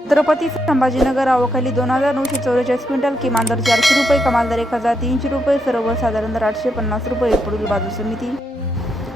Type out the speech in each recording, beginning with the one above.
छत्रपती संभाजीनगर अवकाली दोन हजार नऊशे चौवेचाळीस क्विंटल किमान दर चारशे रुपये कमाल दर एक हजार तीनशे रुपये सर्वसाधारण दर आठशे पन्नास रुपये पुढील बाजू समिती.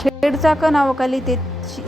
खेडचा कण अवकाली ते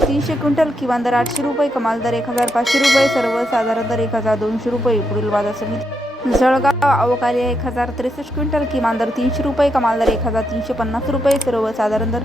तीनशे क्विंटल किमान दर आठशे रुपये कमाल दर एक हजार पाचशे रुपये सर्वसाधारण दर एक हजार दोनशे रुपये पुढील बाजार समिती. जळगाव अवकाली एक हजार त्रेसष्ट क्विंटल किमान दर तीनशे रुपये कमाल दर एक हजार तीनशे पन्नास रुपये सर्वसाधारण दर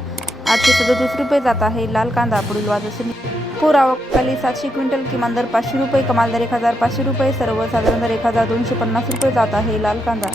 आठशे सदतीस रुपये जात आहे लाल कांदा पुढील बाजार समिती. पूर अवकाली सातशे क्विंटल किमान दर पाचशे रुपये कमाल दर एक हजार पाचशे रुपये सर्वसाधारण दर एक हजार दोनशे पन्नास रुपये जात आहे लाल कांदा.